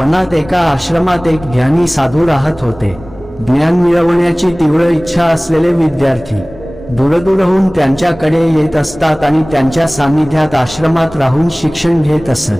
वनात एका आश्रमात एक ज्ञानी साधू राहत होते. ज्ञान मिळवण्याची तीव्र इच्छा असलेले विद्यार्थी दूरदूरहून त्यांच्याकडे येत असतात आणि त्यांच्या सान्निध्यात आश्रमात राहून शिक्षण घेत असत.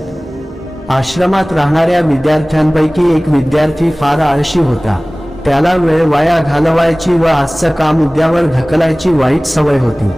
आश्रमात राहणाऱ्या विद्यार्थ्यांपैकी एक विद्यार्थी फार आळशी होता. त्याला वेळ वाया घालवायची व आजचं काम उद्यावर ढकलायची वाईट सवय होती.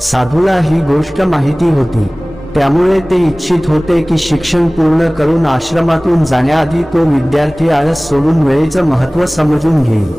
साधूला ही गोष्ट माहिती होती. त्यामुळे ते इच्छित होते की शिक्षण पूर्ण करून आश्रमातून जाण्याआधी तो विद्यार्थी आळस सोडून वेळेचं महत्त्व समजून घेईल.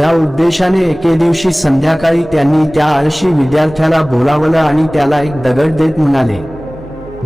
या उद्देशाने एके दिवशी संध्याकाळी त्यांनी त्या आळशी विद्यार्थ्याला बोलावलं आणि त्याला एक दगड देत म्हणाले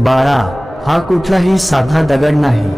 बाळा हा कुठलाही साधा दगड नाही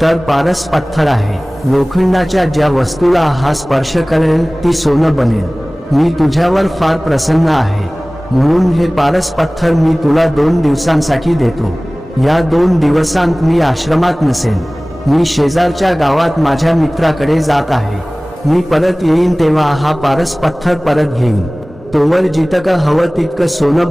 तर पारस पत्थर आहे. लोखंडाच्या ज्या वस्तूला हा स्पर्श करेल ती सोनं बनेल. मी तुझ्यावर फार प्रसन्न आहे. म्हणून हे पारस पत्थर मी तुला दोन दिवसांसाठी देतो. या दोन दिवसांत मी आश्रमात नसेन. मी शेजारच्या गावात माझ्या मित्राकडे जात आहे. मी परत येईन तेव्हा हा पारस पत्थर परत घेईन. तोवर जितकं हवं तितकं सोनं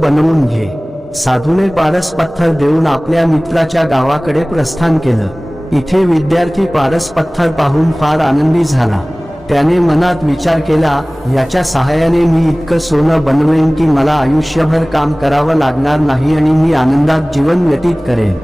बनवून घे. साधूने पारस पत्थर देऊन आपल्या मित्राच्या गावाकडे प्रस्थान केलं. इथे विद्यार्थी पारस पत्थर पाहून फार आनंदी झाला. त्याने मनात विचार केला याच्या सहाय्याने मी इतकं सोनं बनवेन की मला आयुष्यभर काम करावं लागणार नाही आणि मी आनंदात जीवन व्यतीत करेन.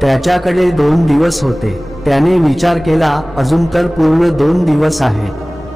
त्याच्याकडे दोन दिवस होते. त्याने विचार केला अजून तर पूर्ण दोन दिवस आहे.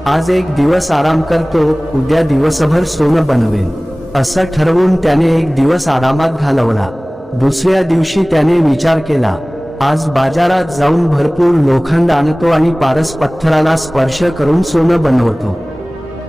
आज एक दिवस आराम करतो उद्या दिवसभर सोनं बनवेन. असं ठरवून त्याने एक दिवस आरामात घालवला. दुसऱ्या दिवशी त्याने विचार केला आज बाजारात जाऊन भरपूर लोखंड आणतो आणि पारस पत्थराला स्पर्श करून सोनं बनवतो.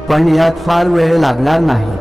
पण यात फार वेळ लागणार नाही.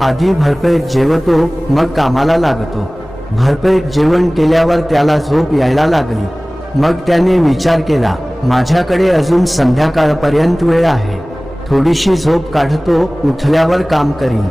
आधी भरपेट जेवतो मग कामाला लागतो. भरपेट जेवण केल्यावर त्याला झोप यायला लागली. मग त्याने विचार केला माझ्याकडे अजून संध्याकाळपर्यंत वेळ आहे. थोडीशी झोप काढतो उठल्यावर काम करीन.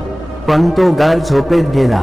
पण तो गार झोपेत गेला.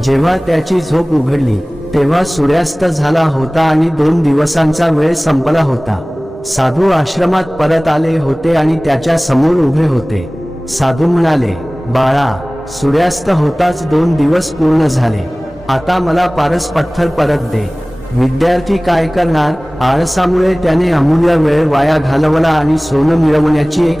जेव्हा त्याची झोप उघडली तेव्हा सूर्यास्त झाला होता आणि दोन दिवसांचा वेळ संपला होता. साधू आश्रमात परत आले होते आणि त्याच्यासमोर उभे होते. साधू म्हणाले बाळा सूर्यास्त होताच दोन दिवस पूर्ण झाले. आता मला पारस पत्थर परत दे. विद्यार्थी काय करणार? आळसामुळे त्याने अमूल्य वेळ वाया घालवला आणि सोनं मिळवण्याची एक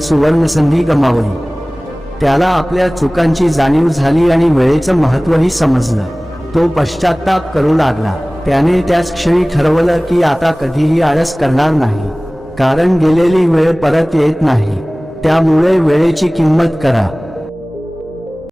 सुवर्ण संधी गमावली. त्याला आपल्या चुकांची जाणीव झाली आणि वेळेचं महत्वही समजलं. तो पश्चाताप करू लागला. त्याने त्याच क्षणी ठरवलं की आता कधीही आळस करणार नाही. कारण गेलेली वेळ परत येत नाही. त्यामुळे वेळेची किंमत करा.